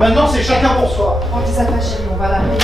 Maintenant, c'est chacun pour soi. Prends tes chérie, on va l'appeler.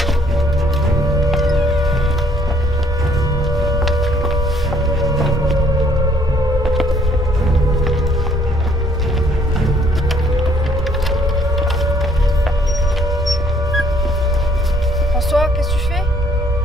François, qu'est-ce que tu fais?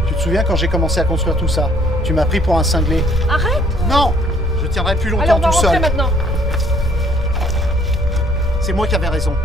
Tu te souviens quand j'ai commencé à construire tout ça? Tu m'as pris pour un cinglé. Arrête Non Je tiendrai plus Allez, longtemps on va tout rentrer seul. maintenant. C'est moi qui avais raison.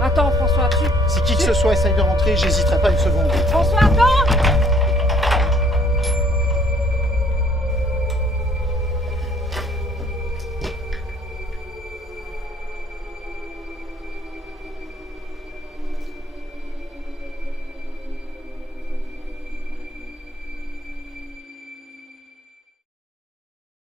Attends, François, tu... Si qui que ce soit essaye de rentrer, j'hésiterai pas une seconde. François,